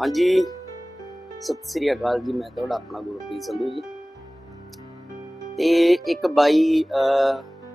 ਹਾਂਜੀ। ਸਤਿ ਸ੍ਰੀ ਅਕਾਲ ਜੀ, ਮੈਂ ਤੁਹਾਡਾ ਆਪਣਾ ਗੁਰਪ੍ਰੀਤ ਸੰਧੂ ਜੀ। ਤੇ ਇੱਕ ਬਾਈ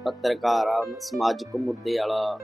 ਪੱਤਰਕਾਰ ਆ ਉਹਨੇ ਸਮਾਜਿਕ ਮੁੱਦੇ ਵਾਲਾ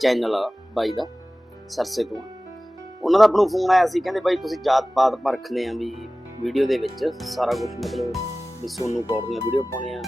ਚੈਨਲ ਆ ਬਾਈ ਦਾ, ਸਰਸੇ ਤੋਂ। ਉਹਨਾਂ ਦਾ ਆਪ ਫੋਨ ਆਇਆ ਸੀ, ਕਹਿੰਦੇ ਬਾਈ ਤੁਸੀਂ ਜਾਤ ਪਾਤ ਪਰਖਦੇ ਆ ਵੀ ਵੀਡੀਓ ਦੇ ਵਿੱਚ, ਸਾਰਾ ਕੁਝ ਮਤਲਬ ਵੀ ਸੋਨੂੰ ਕੌਰ ਦੀਆਂ ਵੀਡੀਓ ਪਾਉਣੇ ਆ,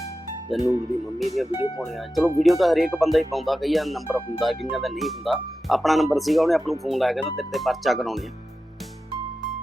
ਜਾਂ ਨੂਰ ਦੀ ਮੰਮੀ ਦੀਆਂ ਵੀਡੀਓ ਪਾਉਣੇ ਆ। ਚਲੋ, ਵੀਡੀਓ ਤਾਂ ਹਰੇਕ ਬੰਦਾ ਹੀ ਪਾਉਂਦਾ, ਕਈਆਂ ਨੰਬਰ ਹੁੰਦਾ, ਕਈਆਂ ਦਾ ਨਹੀਂ ਹੁੰਦਾ। ਆਪਣਾ ਨੰਬਰ ਸੀਗਾ, ਉਹਨੇ ਆਪ ਨੂੰ ਫੋਨ ਲਾਇਆ, ਕਹਿੰਦਾ ਤੇਰੇ ਤੇ ਪਰਚਾ ਕਰਾਉਣੇ ਆ।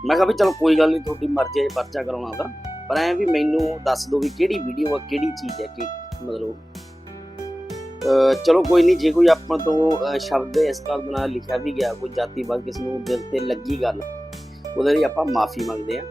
ਮੈਂ ਕਿਹਾ ਵੀ ਚਲੋ ਕੋਈ ਗੱਲ ਨਹੀਂ ਤੁਹਾਡੀ ਮਰਜ਼ੀ ਹੈ ਜੇ ਪਰਚਾ ਕਰਾਉਣਾ ਤਾਂ ਪਰ ਐ ਵੀ ਮੈਨੂੰ ਦੱਸ ਦਿਓ ਵੀ ਕਿਹੜੀ ਵੀਡੀਓ ਆ, ਕਿਹੜੀ ਚੀਜ਼ ਹੈ, ਕਿ ਮਤਲਬ ਚਲੋ ਕੋਈ ਨਹੀਂ ਜੇ ਕੋਈ ਆਪਾਂ ਤੋਂ ਸ਼ਬਦ ਇਸ ਗੱਲ ਦੇ ਨਾਲ ਲਿਖਿਆ ਵੀ ਗਿਆ, ਕੋਈ ਜਾਤੀਵਾਦ ਕਿਸ ਨੂੰ ਦਿਲ ਤੇ ਲੱਗੀ ਗੱਲ, ਉਹਦੇ ਲਈ ਆਪਾਂ ਮਾਫੀ ਮੰਗਦੇ ਆ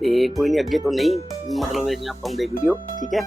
ਤੇ ਕੋਈ ਨਹੀਂ ਅੱਗੇ ਤੋਂ ਨਹੀਂ, ਮਤਲਬ ਇਹ ਜਿਹਾ ਪਾਉਂਦੇ ਵੀਡੀਓ ਠੀਕ ਹੈ?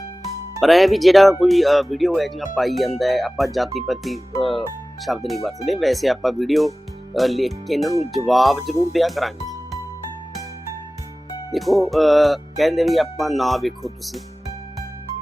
ਪਰ ਐ ਵੀ ਜਿਹੜਾ ਕੋਈ ਵੀਡੀਓ ਹੈ ਜਿਹਾ ਪਾਈ ਜਾਂਦਾ ਹੈ, ਆਪਾਂ ਜਾਤੀ ਪਤੀ ਸ਼ਬਦ ਨਹੀਂ ਵਰਤਦੇ। ਵੈਸੇ ਆਪਾਂ ਵੀਡੀਓ ਲਿਖ ਕੇ ਇਹਨਾਂ ਨੂੰ ਜਵਾਬ ਜ਼ਰੂਰ ਦਿਆ ਕਰਾਂਗੇ। ਦੇਖੋ ਕਹਿੰਦੇ ਵੀ ਆਪਾਂ ਨਾ ਵੇਖੋ ਤੁਸੀਂ।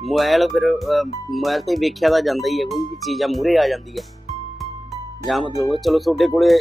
ਮੋਬਾਈਲ ਫਿਰ, ਅਹ ਮੋਬਾਈਲ ਤੇ ਵੇਖਿਆ ਤਾਂ ਜਾਂਦਾ ਹੀ ਹੈ, ਕੋਈ ਵੀ ਚੀਜ਼ ਆ ਮੂਰੇ ਆ ਜਾਂਦੀ ਹੈ। ਜਾਂ ਮਤਲਬ, ਚਲੋ ਤੁਹਾਡੇ ਕੋਲੇ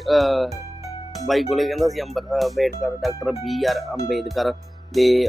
ਬਾਈ ਕੋਲੇ ਕਹਿੰਦਾ ਸੀ ਅੰਬਰ, ਅਹ Ambedkar doctor B R Ambedkar ਦੇ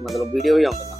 ਮਤਲਬ ਵੀਡੀਓ ਹੀ ਆਉਂਦੀਆਂ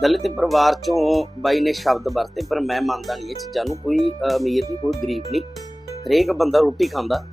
ਦਲਿਤ ਪਰਿਵਾਰ ਚੋਂ ਬਾਈ ਨੇ ਸ਼ਬਦ ਵਰਤੇ, ਪਰ ਮੈਂ ਮੰਨਦਾ ਨਹੀਂ ਇਹ ਚੀਜ਼ਾਂ ਨੂੰ। ਕੋਈ ਅਮੀਰ ਨਹੀਂ ਕੋਈ ਗਰੀਬ ਨਹੀਂ। ਹਰੇਕ ਬੰਦਾ ਰੋਟੀ ਖਾਂਦਾ।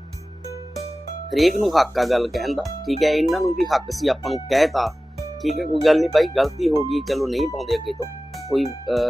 ਹਰੇਕ ਨੂੰ ਹੱਕ ਆ ਗੱਲ ਕਹਿਣ ਦਾ, ਠੀਕ ਹੈ, ਇਹਨਾਂ ਨੂੰ ਵੀ ਹੱਕ ਸੀ, ਆਪਾਂ ਨੂੰ ਕਹਿਤਾ, ਠੀਕ ਹੈ, ਕੋਈ ਗੱਲ ਨਹੀਂ ਭਾਈ, ਗਲਤੀ ਹੋ ਗਈ, ਚਲੋ ਨਹੀਂ ਪਾਉਂਦੇ ਅੱਗੇ ਤੋਂ, ਕੋਈ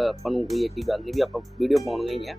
ਆਪਾਂ ਨੂੰ ਕੋਈ ਏਡੀ ਗੱਲ ਨਹੀਂ ਵੀ ਆਪਾਂ ਵੀਡੀਓ ਪਾਉਣਗੇ ਹੀ ਆ।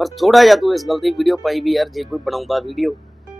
ਪਰ ਥੋੜਾ ਜਿਹਾ ਤੂੰ ਇਸ ਗੱਲ ਦੀ ਵੀਡੀਓ ਪਾਈ ਵੀ ਯਾਰ, ਜੇ ਕੋਈ ਬਣਾਉਂਦਾ ਵੀਡੀਓ,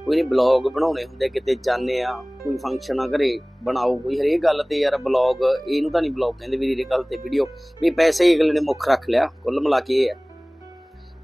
ਕੋਈ ਨਹੀਂ ਬਲੌਗ ਬਣਾਉਣੇ ਹੁੰਦੇ, ਕਿਤੇ ਜਾਂਦੇ ਆ, ਕੋਈ ਫੰਕਸ਼ਨ ਆ ਘਰੇ ਬਣਾਓ, ਕੋਈ ਹਰੇਕ ਗੱਲ ਤੇ ਯਾਰ ਬਲੌਗ, ਇਹਨੂੰ ਤਾਂ ਨਹੀਂ ਬਲੌਗ ਕਹਿੰਦੇ ਵੀ ਇਹ ਗੱਲ ਤੇ ਵੀਡੀਓ, ਵੀ ਪੈਸੇ ਅਗਲੇ ਨੇ ਮੁੱਖ ਰੱਖ ਲਿਆ, ਕੁੱਲ ਮਿਲਾ ਕੇ ਇਹ ਹੈ।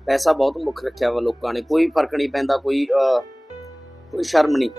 ਪੈਸਾ ਬਹੁਤ ਮੁੱਖ ਰੱਖਿਆ ਵਾ ਲੋਕਾਂ ਨੇ, ਕੋਈ ਫ਼ਰਕ ਨਹੀਂ ਪੈਂਦਾ, ਕੋਈ ਕੋਈ ਸ਼ਰਮ ਨਹੀਂ।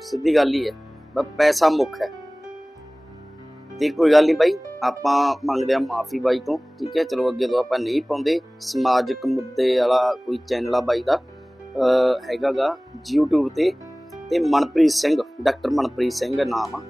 ਸਿੱਧੀ ਗੱਲ ਹੀ ਹੈ। ਬਸ ਪੈਸਾ ਮੁੱਖ ਹੈ। ਤੇ ਕੋਈ ਗੱਲ ਨਹੀਂ ਬਾਈ, ਆਪਾਂ ਮੰਗਦੇ ਆ ਮਾਫੀ ਬਾਈ ਤੋਂ, ਠੀਕ ਹੈ। ਚਲੋ ਅੱਗੇ ਤੋਂ ਆਪਾਂ ਨਹੀਂ ਪਾਉਂਦੇ। ਸਮਾਜਿਕ ਮੁੱਦੇ ਵਾਲਾ ਕੋਈ ਚੈਨਲ ਆ ਬਾਈ ਦਾ। ਹੈਗਾਗਾ YouTube ਤੇ। ਤੇ ਮਨਪ੍ਰੀਤ ਸਿੰਘ, ਡਾਕਟਰ ਮਨਪ੍ਰੀਤ ਸਿੰਘ ਨਾਮ ਆ।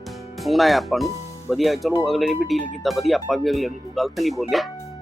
ਹੁਣ ਆਇਆ ਆਪਾਂ ਨੂੰ। ਵਧੀਆ, ਚਲੋ ਅਗਲੇ ਨੇ ਵੀ ਡੀਲ ਕੀਤਾ, ਵਧੀਆ। ਆਪਾਂ ਵੀ ਅਗਲੇ ਨੂੰ ਗਲਤ ਨਹੀਂ ਬੋਲੇ।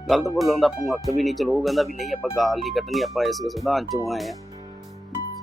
ਗਲਤ ਬੋਲਣ ਦਾ ਆਪਾਂ ਨੂੰ ਹੱਕ ਵੀ ਨਹੀਂ। ਚਲੋ ਉਹ ਕਹਿੰਦਾ ਵੀ ਨਹੀਂ, ਆਪਾਂ ਗਾਲ ਨਹੀਂ ਕੱਢਣੀ। ਆਪਾਂ ਇਸ ਸੰਵਿਧਾਨ ਚੋਂ ਆਏ ਆ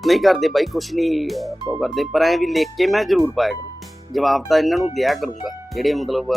ਨਹੀਂ ਕਰਦੇ ਬਾਈ, ਕੁਛ ਨਹੀਂ ਉਹ ਕਰਦੇ। ਪਰ ਐ ਵੀ ਲਿਖ ਕੇ ਮੈਂ ਜ਼ਰੂਰ ਪਾਇਆ ਕਰੂੰ। ਜਵਾਬ ਤਾਂ ਇਹਨਾਂ ਨੂੰ ਦਿਆ ਕਰੂੰਗਾ। ਜਿਹੜੇ ਮਤਲਬ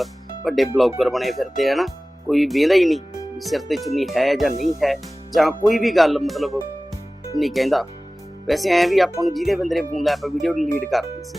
ਵੱਡੇ ਬਲੌਗਰ ਬਣੇ ਫਿਰਦੇ ਆ ਨਾ, ਕੋਈ ਵੇਂਦਾ ਹੀ ਨਹੀਂ ਸਿਰ ਤੇ ਚੁੰਨੀ ਹੈ ਜਾਂ ਨਹੀਂ ਹੈ, ਜਾਂ ਕੋਈ ਵੀ ਗੱਲ ਮਤਲਬ ਨਹੀਂ ਕਹਿੰਦਾ। ਵੈਸੇ ਐ ਵੀ ਆਪਾਂ ਨੂੰ ਜਿਹਦੇ ਬੰਦੇ ਨੇ ਫੋਨ ਲਾਇਆ, ਆਪਾਂ ਵੀਡੀਓ ਡਿਲੀਟ ਕਰਤੀ ਸੀ।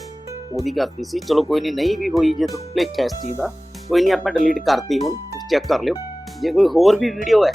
ਉਹਦੀ ਕਰਤੀ ਸੀ। ਚਲੋ ਕੋਈ ਨਹੀਂ ਨਹੀਂ ਵੀ ਹੋਈ ਜੇ ਤੁਹਾਨੂੰ ਭੁਲੇਖਾ ਇਸ ਚੀਜ਼ ਦਾ। ਕੋਈ ਨਹੀਂ, ਆਪਾਂ ਡਿਲੀਟ ਕਰਤੀ ਹੁਣ। ਚੈੱਕ ਕਰ ਲਿਓ। ਜੇ ਕੋਈ ਹੋਰ ਵੀ ਵੀਡੀਓ ਹੈ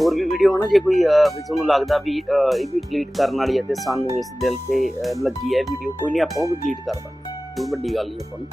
ਹੋਰ ਵੀ ਵੀਡੀਓ ਨਾ ਜੇ ਕੋਈ ਵੀ ਤੁਹਾਨੂੰ ਲੱਗਦਾ ਵੀ ਇਹ ਵੀ ਡਿਲੀਟ ਕਰਨ ਵਾਲੀ ਹੈ ਤੇ ਸਾਨੂੰ ਇਸ ਦਿਲ ਤੇ ਲੱਗੀ ਹੈ ਵੀਡੀਓ ਕੋਈ ਨਹੀਂ ਆਪਾਂ ਉਹ ਵੀ ਡਿਲੀਟ ਕਰ ਦਾਂਗੇ। ਕੋਈ ਵੱਡੀ ਗੱਲ ਨਹੀਂ ਆਪਾਂ ਨੂੰ।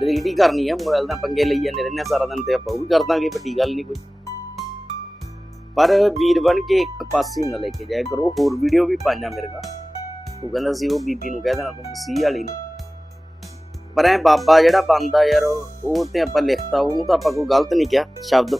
ਡਿਲੀਟ ਹੀ ਕਰਨੀ ਹੈ ਮੋਬਾਈਲ ਦਾ ਪੰਗੇ ਲਈ ਜਾਂਦੇ ਰਹਿੰਦੇ ਹਾਂ ਸਾਰਾ ਦਿਨ ਤੇ ਆਪਾਂ ਉਹ ਵੀ ਕਰ ਦਾਂਗੇ, ਵੱਡੀ ਗੱਲ ਨਹੀਂ ਕੋਈ। ਪਰ ਵੀਰ ਬਣ ਕੇ ਇੱਕ ਪਾਸੇ ਨਾ ਲੈ ਕੇ ਜਾਇਆ ਕਰੋ, ਹੋਰ ਵੀਡੀਓ ਵੀ ਪਾਈਆਂ ਮੇਰੇ ਨਾਲ। ਉਹ ਕਹਿੰਦਾ ਸੀ, ਉਹ ਬੀਬੀ ਨੂੰ ਕਹਿ ਦੇਣਾ, ਤੂੰ ਮਸੀਹ ਵਾਲੀ ਨੂੰ। ਪਰ ਐ ਬਾਬਾ ਜਿਹੜਾ ਬੰਦਾ ਯਾਰ, ਉਹ ਉਹ ਤੇ ਆਪਾਂ ਲਿਖਤਾ, ਉਹਨੂੰ ਤਾਂ ਆਪਾਂ ਕੋਈ ਗਲਤ ਨਹੀਂ ਕਿਹਾ, ਸ਼ਬਦ।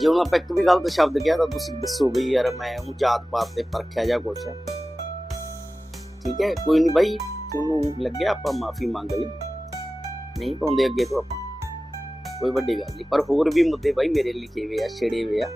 ਜੇ ਉਹਨੂੰ ਆਪਾਂ ਇੱਕ ਵੀ ਗਲਤ ਸ਼ਬਦ ਕਿਹਾ ਤਾਂ ਤੁਸੀਂ ਦੱਸੋ ਵੀ ਯਾਰ ਮੈਂ ਉਹਨੂੰ ਜਾਤ ਪਾਤ ਤੇ ਪਰਖਿਆ ਜਾਂ ਕੁਛ ਹੈ। ਠੀਕ ਹੈ, ਕੋਈ ਨਹੀਂ ਬਾਈ, ਤੁਹਾਨੂੰ ਲੱਗਿਆ ਆਪਾਂ ਮਾਫੀ ਮੰਗ ਲਈ। ਨਹੀਂ ਪਾਉਂਦੇ ਅੱਗੇ ਤੋਂ ਆਪਾਂ। ਕੋਈ ਵੱਡੀ ਗੱਲ ਨਹੀਂ ਪਰ ਹੋਰ ਵੀ ਮੁੱਦੇ ਬਾਈ ਮੇਰੇ ਲਿਖੇ ਹੋਏ ਆ, ਛੇੜੇ ਹੋਏ ਆ।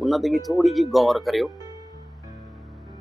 ਉਹਨਾਂ ਤੇ ਵੀ ਥੋੜੀ ਜਿਹੀ ਗੌਰ ਕਰਿਓ।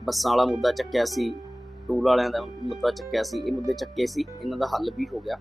ਬੱਸਾਂ ਵਾਲਾ ਮੁੱਦਾ ਚੱਕਿਆ ਸੀ, ਟੂਲ ਵਾਲਿਆਂ ਦਾ ਮੁੱਦਾ ਚੱਕਿਆ ਸੀ, ਇਹ ਮੁੱਦੇ ਚੱਕੇ ਸੀ, ਇਹਨਾਂ ਦਾ ਹੱਲ ਵੀ ਹੋ ਗਿਆ।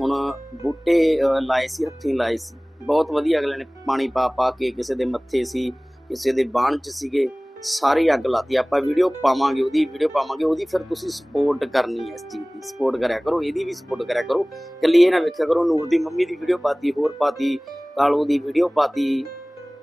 ਹੁਣ ਬੂਟੇ ਲਾਏ ਸੀ, ਹੱਥੀਂ ਲਾਏ ਸੀ। ਬਹੁਤ ਵਧੀਆ ਅਗਲੇ ਨੇ ਪਾਣੀ ਪਾ ਪਾ ਕੇ ਕਿਸੇ ਦੇ ਮੱਥੇ ਸੀ, ਕਿਸੇ ਦੇ ਬਾਣ ਚ ਸੀਗੇ, ਸਾਰੀ ਅੱਗ ਲਾਤੀ। ਆਪਾਂ ਵੀਡੀਓ ਪਾਵਾਂਗੇ, ਉਹਦੀ ਵੀਡੀਓ ਪਾਵਾਂਗੇ, ਉਹਦੀ ਫਿਰ ਤੁਸੀਂ ਸਪੋਰਟ ਕਰਨੀ ਹੈ ਇਸ ਚੀਜ਼ ਦੀ। ਸਪੋਰਟ ਕਰਿਆ ਕਰੋ, ਇਹਦੀ ਵੀ ਸਪੋਰਟ ਕਰਿਆ ਕਰੋ। ਕੱਲੀ ਇਹ ਨਾ ਵੇਖਿਆ ਕਰੋ, ਨੂਰ ਦੀ ਮੰਮੀ ਦੀ ਵੀਡੀਓ ਪਾਤੀ, ਹੋਰ ਪਾਤੀ, ਕਾਲੂ ਦੀ ਵੀਡੀਓ ਪਾਤੀ,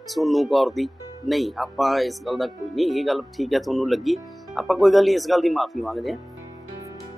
ਸੋਨੂ ਕੌਰ ਦੀ। ਨਹੀਂ, ਆਪਾਂ ਇਸ ਗੱਲ ਦਾ ਕੋਈ ਨਹੀਂ, ਇਹ ਗੱਲ ਠੀਕ ਹੈ, ਤੁਹਾਨੂੰ ਲੱਗੀ। ਆਪਾਂ ਕੋਈ ਗੱਲ ਨਹੀਂ, ਇਸ ਗੱਲ ਦੀ ਮਾਫੀ ਮੰਗਦੇ ਆ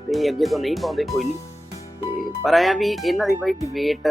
ਤੇ ਅੱਗੇ ਤੋਂ ਨਹੀਂ ਪਾਉਂਦੇ, ਕੋਈ ਨਹੀਂ। ਤੇ ਪਰ ਆਇਆ ਵੀ ਇਹਨਾਂ ਦੀ ਬਾਈ ਡਿਬੇਟ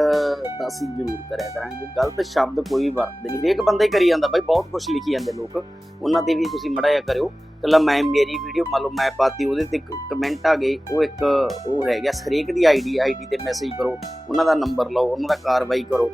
ਦਾ ਅਸੀਂ ਜ਼ਰੂਰ ਕਰਿਆ ਕਰਾਂਗੇ। ਗਲਤ ਸ਼ਬਦ ਕੋਈ ਵਰਤਦੇ ਨਹੀਂ। ਹਰੇਕ ਬੰਦਾ ਹੀ ਕਰੀ ਜਾਂਦਾ ਬਾਈ, ਬਹੁਤ ਕੁਝ ਲਿਖੀ ਜਾਂਦੇ ਲੋਕ। ਉਹਨਾਂ ਤੇ ਵੀ ਤੁਸੀਂ ਮੜਾ ਜਿਹਾ ਕਰਿਓ। ਕੱਲਾ ਮੈਂ, ਮੇਰੀ ਵੀਡੀਓ ਮੰਨ ਲਓ ਮੈਂ ਪਾਤੀ ਉਹਦੇ ਤੇ ਕਮੈਂਟ ਆ ਗਏ। ਉਹ ਇੱਕ ਉਹ ਰਹਿ ਹਰੇਕ ਦੀ ਆਈਡੀ ਆਈਡੀ ਤੇ ਮੈਸੇਜ ਕਰੋ। ਉਹਨਾਂ ਦਾ ਨੰਬਰ ਲਓ, ਉਹਨਾਂ ਦਾ ਕਾਰਵਾਈ ਕਰੋ।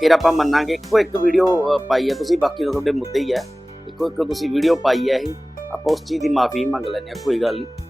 ਫਿਰ ਆਪਾਂ ਮੰਨਾਂਗੇ, ਇੱਕੋ ਇੱਕ ਵੀਡੀਓ ਪਾਈ ਹੈ ਤੁਸੀਂ ਬਾਕੀ ਤਾਂ ਤੁਹਾਡੇ ਮੁੱਦੇ ਹੀ ਹੈ ਇੱਕੋ ਇੱਕ ਤੁਸੀਂ ਵੀਡੀਓ ਪਾਈ ਹੈ ਇਹ। ਆਪਾਂ ਉਸ ਚੀਜ਼ ਦੀ ਮਾਫੀ ਮੰਗ ਲੈਂਦੇ ਆ ਕੋਈ ਗੱਲ ਨਹੀਂ।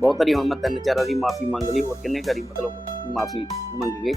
ਬਹੁਤ ਵਾਰੀ ਹੁਣ ਮੈਂ ਤਿੰਨ ਚਾਰਾਂ ਦੀ ਮਾਫੀ ਮੰਗ ਲਈ ਹੋਰ ਕਿੰਨੇ ਕਰੀ ਮਤਲਬ ਮਾਫੀ ਮੰਗ ਗਏ।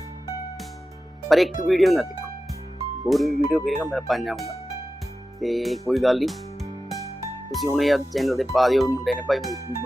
ਪਰ ਇੱਕ ਵੀਡੀਓ ਨਾ ਦੇਖੋ ਹੋਰ ਵੀ ਵੀਡੀਓ ਵੀਰੇਗਾ ਮੈਂ ਪੰਜ ਆਉਂਦਾ ਤੇ ਕੋਈ ਗੱਲ ਨਹੀਂ ਤੁਸੀਂ ਹੁਣ ਯਾਰ ਚੈਨਲ ਤੇ ਪਾ ਦਿਓ ਮੁੰਡੇ ਨੇ ਭਾਈ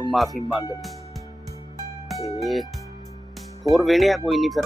ਮਾਫੀ ਮੰਗ ਲਈ। ਤੇ ਹੋਰ ਵੇਣੇ ਆ ਕੋਈ ਨਹੀਂ ਫਿਰ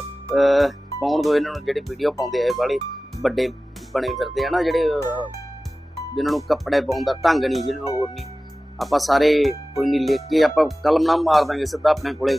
ਪਾਉਣ ਦੋ ਇਹਨਾਂ ਨੂੰ ਜਿਹੜੇ ਵੀਡੀਓ ਪਾਉਂਦੇ ਆ ਵਾਲੇ ਵੱਡੇ ਬਣੇ ਫਿਰਦੇ ਆ ਨਾ ਜਿਹੜੇ ਅਹ, ਜਿਨ੍ਹਾਂ ਨੂੰ ਕੱਪੜੇ ਪਾਉਣ ਦਾ ਢੰਗ ਨਹੀਂ ਜਿਹਨਾਂ ਨੂੰ ਹੋਰ ਨਹੀਂ ਆਪਾਂ ਸਾਰੇ ਕੋਈ ਨਹੀਂ ਲਿਖ ਕੇ ਆਪਾਂ ਕਲਮ ਨਾ ਮਾਰ ਦਾਂਗੇ, ਸਿੱਧਾ ਆਪਣੇ ਕੋਲੇ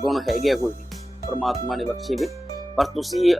ਗੁਣ ਹੈਗੇ ਆ ਕੋਈ ਵੀ, ਪਰਮਾਤਮਾ ਨੇ ਬਖਸ਼ੇ ਵੀ ਪਰ ਤੁਸੀਂ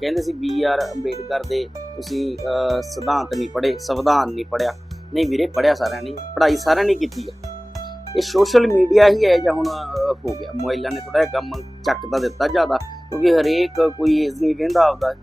ਕਹਿੰਦੇ ਸੀ ਬੀ ਆਰ ਅੰਬੇਡਕਰ ਦੇ ਤੁਸੀਂ ਸਿਧਾਂਤ ਨਹੀਂ ਪੜ੍ਹੇ, ਸੰਵਿਧਾਨ ਨਹੀਂ ਪੜਿਆ ਨਹੀਂ ਵੀਰੇ ਪੜਿਆ ਸਾਰਿਆਂ ਨੇ, ਪੜ੍ਹਾਈ ਸਾਰਿਆਂ ਨੇ ਕੀਤੀ ਆ। ਇਹ ਸੋਸ਼ਲ ਮੀਡੀਆ ਹੀ ਹੈ ਜਾਂ ਹੁਣ ਹੋ ਗਿਆ। ਮੋਬਾਈਲਾਂ ਨੇ ਥੋੜਾ ਕੰਮ ਚੱਕ ਤਾਂ ਦਿੱਤਾ ਜ਼ਿਆਦਾ, ਕਿਉਂਕਿ ਹਰੇਕ ਕੋਈ ਇਸ ਨਹੀਂ ਵੇਂਦਾ ਆਪਦਾ,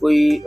ਕੋਈ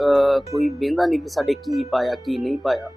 ਕੋਈ ਵੇਂਦਾ ਨਹੀਂ ਕਿ ਸਾਡੇ ਕੀ ਪਾਇਆ, ਕੀ ਨਹੀਂ ਪਾਇਆ।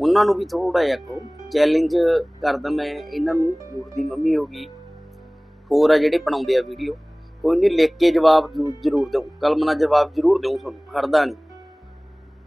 ਉਹਨਾਂ ਨੂੰ ਵੀ ਥੋੜਾ ਜਿਹਾ ਕੋ ਚੈਲੰਜ ਕਰਦਾ ਮੈਂ ਇਹਨਾਂ ਨੂੰ, ਨੂਰ ਦੀ ਮੰਮੀ ਹੋ ਗਈ। ਹੋਰ ਆ ਜਿਹੜੇ ਬਣਾਉਂਦੇ ਆ ਵੀਡੀਓ ਕੋਈ ਨਹੀਂ ਲਿਖ ਕੇ ਜਵਾਬ ਜ਼ਰੂਰ ਦਿਓ। ਕਲਮ ਨਾਲ ਜਵਾਬ ਜ਼ਰੂਰ ਦਿਓ ਤੁਹਾਨੂੰ ਖੜਦਾ ਨਹੀਂ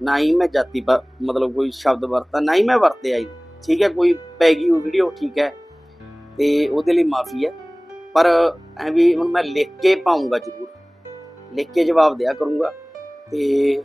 ਨਾ ਹੀ ਮੈਂ ਜਾਤੀ ਮਤਲਬ ਕੋਈ ਸ਼ਬਦ ਵਰਤਾ ਨਾ ਹੀ ਮੈਂ ਵਰਤਿਆ ਹੀ ਠੀਕ ਹੈ, ਕੋਈ ਪੈ ਗਈ ਉਹ ਵੀਡੀਓ ਠੀਕ ਹੈ। ਤੇ ਉਹਦੇ ਲਈ ਮਾਫੀ ਹੈ। ਪਰ ਐ ਵੀ ਹੁਣ ਮੈਂ ਲਿਖ ਕੇ ਪਾਉਂਗਾ ਜ਼ਰੂਰ। ਲਿਖ ਕੇ ਜਵਾਬ ਦਿਆ ਕਰੂੰਗਾ। ਤੇ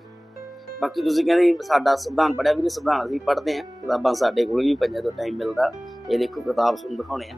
ਬਾਕੀ ਤੁਸੀਂ ਕਹਿੰਦੇ ਸਾਡਾ ਸੰਵਿਧਾਨ ਪੜਿਆ ਵੀ ਨਹੀਂ, ਸੰਵਿਧਾਨ ਅਸੀਂ ਪੜ੍ਹਦੇ ਆ ਕਿਤਾਬਾਂ ਸਾਡੇ ਕੋਲ ਵੀ ਪੰਜਾਂ ਤੋਂ ਟਾਈਮ ਮਿਲਦਾ। ਇਹ ਦੇਖੋ, ਕਿਤਾਬ ਸੁਣ ਦਿਖਾਉਣੇ ਆ।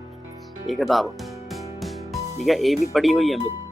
ਇਹ ਕਿਤਾਬ। ਠੀਕ ਹੈ, ਇਹ ਵੀ ਪੜ੍ਹੀ ਹੋਈ ਹੈ ਮੇਰੀ।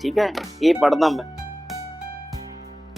ਠੀਕ ਹੈ, ਇਹ ਪੜ੍ਹਦਾ ਮੈਂ।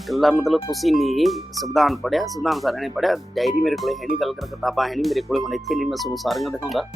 ਕੱਲਾ ਮਤਲਬ ਤੁਸੀਂ ਨਹੀਂ ਸੰਵਿਧਾਨ ਪੜਿਆ ਸੰਵਿਧਾਨ ਸਾਰਿਆਂ ਨੇ ਪੜਿਆ ਡਾਇਰੀ ਮੇਰੇ ਕੋਲੇ ਹੈ ਨਹੀਂ, ਗੱਲ ਕਰ, ਕਿਤਾਬਾਂ ਹੈ ਨਹੀਂ ਮੇਰੇ ਕੋਲੇ, ਹੁਣ ਇੱਥੇ ਨਹੀਂ ਮੈਂ ਤੁਹਾਨੂੰ ਸਾਰੀਆਂ ਦਿਖਾਉਂਦਾ।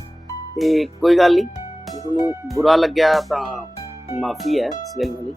ਤੇ ਕੋਈ ਗੱਲ ਨਹੀਂ ਤੁਹਾਨੂੰ ਬੁਰਾ ਲੱਗਿਆ ਤਾਂ ਮਾਫੀ ਹੈ, ਇਸ ਗੱਲ ਲਈ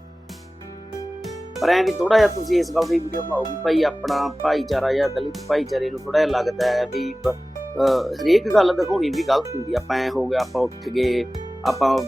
ਪਰ ਐ ਵੀ ਥੋੜਾ ਜਿਹਾ ਤੁਸੀਂ ਇਸ ਗੱਲ ਦੀ ਵੀਡੀਓ ਬਣਾਓ ਵੀ ਭਾਈ ਆਪਣਾ ਭਾਈਚਾਰਾ ਜਾਂ ਦਲਿਤ ਭਾਈਚਾਰੇ ਨੂੰ ਥੋੜਾ ਜਿਹਾ ਲੱਗਦਾ ਹੈ ਵੀ ਹਰੇਕ ਗੱਲ ਦਿਖਾਉਣੀ ਵੀ ਗਲਤ ਹੁੰਦੀ ਆ। ਆਪਾਂ ਐ ਹੋ ਗਿਆ, ਆਪਾਂ ਉੱਠ ਗਏ, ਆਪਾਂ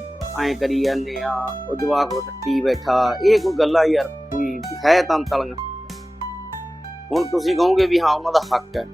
ਐ ਕਰੀ ਜਾਂਦੇ ਆ, ਉਹ ਜਵਾਕ ਉਹ ਟੀ ਬੈਠਾ, ਇਹ ਕੋਈ ਗੱਲਾਂ ਯਾਰ, ਕੋਈ ਹੈ ਤਾਂ ਤਲੀਆਂ ਹੁਣ ਤੁਸੀਂ ਕਹੋਗੇ ਵੀ ਹਾਂ, ਉਹਨਾਂ ਦਾ ਹੱਕ ਹੈ।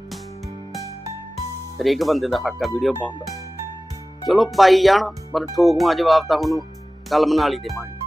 ਹਰੇਕ ਬੰਦੇ ਦਾ ਹੱਕ ਹੈ ਵੀਡੀਓ ਪਾਉਣ ਦਾ। ਚਲੋ ਪਾਈ ਜਾਣ, ਪਰ ਠੋਕਵਾ ਜਵਾਬ ਤਾਂ ਹੁਣ ਕਲਮ ਨਾਲ ਹੀ ਦੇਵਾਂਗੇ।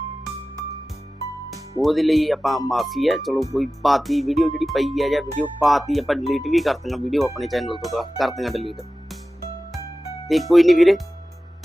ਉਹਦੇ ਲਈ ਆਪਾਂ ਮਾਫੀ ਹੈ। ਚਲੋ ਕੋਈ ਪਾਤੀ ਵੀਡੀਓ ਜਿਹੜੀ ਪਈ ਹੈ ਜਾਂ ਵੀਡੀਓ ਪਾਤੀ ਆਪਾਂ ਡਿਲੀਟ ਵੀ ਕਰਤੀਆਂ ਵੀਡੀਓ ਆਪਣੇ ਚੈਨਲ ਤੋਂ ਕਰਤੀਆਂ ਡਿਲੀਟ ਤੇ ਕੋਈ ਨਹੀਂ ਵੀਰੇ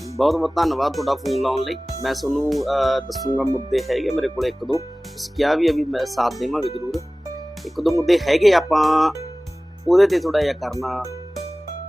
ਬਹੁਤ ਬਹੁਤ ਧੰਨਵਾਦ ਤੁਹਾਡਾ ਫੋਨ ਲਾਉਣ ਲਈ। ਮੈਂ ਤੁਹਾਨੂੰ ਅਹ, ਦੱਸੂਗਾ ਮੁੱਦੇ ਹੈਗੇ ਮੇਰੇ ਕੋਲ ਇੱਕ ਦੋ। ਤੁਸੀਂ ਕਿਹਾ ਵੀ ਆ ਵੀ ਮੈਂ ਸਾਥ ਦੇਵਾਂਗੇ ਜ਼ਰੂਰ। ਇੱਕ ਦੋ ਮੁੱਦੇ ਹੈਗੇ ਆਪਾਂ ਉਹਦੇ ਤੇ ਥੋੜਾ ਜਿਹਾ ਕਰਨਾ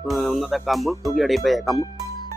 ਉਹਨਾਂ ਦਾ ਕੰਮ ਕਿਉਂਕਿ ਅੜੇ ਪਏ ਕੰਮ।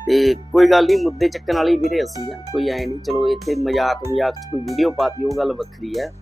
ਤੇ ਕੋਈ ਗੱਲ ਨਹੀਂ, ਮੁੱਦੇ ਚੱਕਣ ਵਾਲੀ ਵੀਰੇ ਅਸੀਂ ਆ, ਕੋਈ ਐ ਨਹੀਂ, ਚਲੋ ਇੱਥੇ ਮਜ਼ਾਕ ਮਜ਼ਾਕ ਚ ਕੋਈ ਵੀਡੀਓ ਪਾਤੀ, ਉਹ ਗੱਲ ਵੱਖਰੀ ਹੈ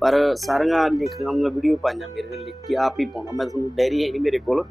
ਪਰ ਸਾਰੀਆਂ ਲਿਖੀਆਂ ਹੋਈਆਂ ਵੀਡੀਓ ਪਾਈਆਂ ਮੇਰੇ ਲਿਖ ਕੇ ਆਪ ਹੀ ਪਾਉਣਾ। ਮੈਂ ਤੁਹਾਨੂੰ ਡਾਇਰੀ ਹੈ ਨਹੀਂ ਮੇਰੇ ਕੋਲ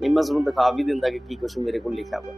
ਨਹੀਂ ਮੈਂ ਤੁਹਾਨੂੰ ਦਿਖਾ ਵੀ ਦਿੰਦਾ ਕਿ ਕੀ ਕੁਝ ਮੇਰੇ ਕੋਲ ਲਿਖਿਆ ਵਾ।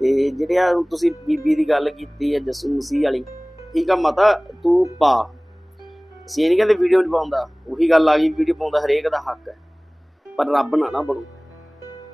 ਤੇ ਜਿਹੜੇ ਆ ਤੁਸੀਂ ਬੀਬੀ ਦੀ ਗੱਲ ਕੀਤੀ ਹੈ ਜਸੂ ਮਸੀਹ ਵਾਲੀ, ਠੀਕ ਆ ਮਾਤਾ, ਤੂੰ ਪਾ। ਅਸੀਂ ਨਹੀਂ ਕਹਿੰਦੇ ਵੀਡੀਓ ਨਹੀਂ ਪਾਉਂਦਾ, ਉਹੀ ਗੱਲ ਆ ਗਈ ਵੀਡੀਓ ਪਾਉਂਦਾ ਹਰੇਕ ਦਾ ਹੱਕ ਹੈ। ਪਰ ਰੱਬ ਨਾ ਨਾ ਬਣੋ।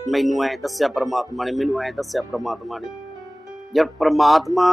ਮੈਨੂੰ ਐ ਦੱਸਿਆ ਪ੍ਰਮਾਤਮਾ ਨੇ, ਮੈਨੂੰ ਐ ਦੱਸਿਆ ਪ੍ਰਮਾਤਮਾ ਨੇ। ਜਦ ਪ੍ਰਮਾਤਮਾ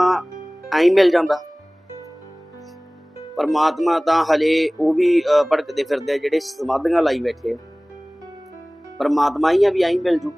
ਐਂ ਮਿਲ ਜਾਂਦਾ, ਪਰਮਾਤਮਾ ਤਾਂ ਹਲੇ ਉਹ ਵੀ ਭੜਕਦੇ ਫਿਰਦੇ ਆ ਜਿਹੜੇ ਸਮਾਧੀਆਂ ਲਾਈ ਬੈਠੇ ਆ। ਪਰਮਾਤਮਾ ਹੀ ਆ ਵੀ ਐਂ ਮਿਲ ਜੂ,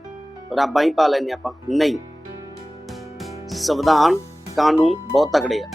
ਰੱਬਾਂ ਹੀ ਪਾ ਲੈਨੇ ਆਪਾਂ। ਨਹੀਂ, ਸੰਵਿਧਾਨ ਕਾਨੂੰਨ ਬਹੁਤ ਤਕੜੇ ਆ।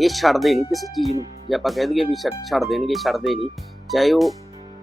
ਇਹ ਛੱਡਦੇ ਨਹੀਂ ਕਿਸੇ ਚੀਜ਼ ਨੂੰ। ਜੇ ਆਪਾਂ ਕਹਿ ਦਈਏ ਵੀ ਛੱਡ ਛੱਡ ਦੇਣਗੇ, ਛੱਡਦੇ ਨਹੀਂ। ਚਾਹੇ ਉਹ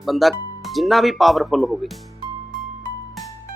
ਬੰਦਾ ਜਿੰਨਾ ਵੀ ਪਾਵਰਫੁਲ ਹੋਵੇ।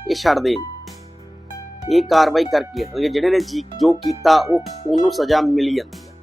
ਇਹ ਛੱਡਦੇ ਨਹੀਂ ਇਹ ਕਾਰਵਾਈ ਕਰਕੇ ਹਟਣਗੇ ਜਿਹੜੇ ਨੇ ਜੀ- ਜੋ ਕੀਤਾ, ਉਹ ਉਹਨੂੰ ਸਜ਼ਾ ਮਿਲ ਜਾਂਦੀ ਹੈ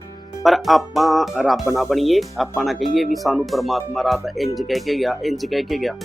ਪਰ ਆਪਾਂ ਰੱਬ ਨਾ ਬਣੀਏ। ਆਪਾਂ ਨਾ ਕਹੀਏ ਵੀ ਸਾਨੂੰ ਪਰਮਾਤਮਾ ਰਾਤ ਇੰਜ ਕਹਿ ਕੇ ਗਿਆ, ਇੰਜ ਕਹਿ ਕੇ ਗਿਆ।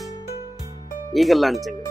ਇਹ ਗੱਲਾਂ ਨਹੀਂ ਚੰਗੀਆਂ।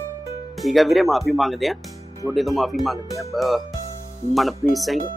ਠੀਕ ਹੈ ਵੀਰੇ, ਮਾਫੀ ਮੰਗਦੇ ਆ। ਤੁਹਾਡੇ ਤੋਂ ਮਾਫੀ ਮੰਗਦੇ ਆ। ਮਨਪ੍ਰੀਤ ਸਿੰਘ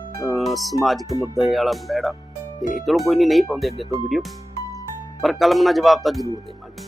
ਸਮਾਜਿਕ ਮੁੱਦੇ ਵਾਲਾ ਮੁੰਡਾ ਜਿਹੜਾ। ਤੇ ਚਲੋ ਕੋਈ ਨਹੀਂ ਨਹੀਂ ਪਾਉਂਦੇ ਅੱਗੇ ਤੋਂ ਵੀਡੀਓ। ਪਰ ਕਲਮ ਨਾਲ ਜਵਾਬ ਤਾਂ ਜ਼ਰੂਰ ਦੇਵਾਂਗੇ।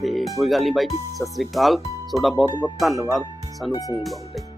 ਤੇ ਕੋਈ ਗੱਲ ਨਹੀਂ ਬਾਈ ਜੀ, ਸਤਿ ਸ੍ਰੀ ਅਕਾਲ। ਤੁਹਾਡਾ ਬਹੁਤ ਬਹੁਤ ਧੰਨਵਾਦ। ਸਾਨੂੰ ਫੋਨ ਲਾਉਣ ਲਈ।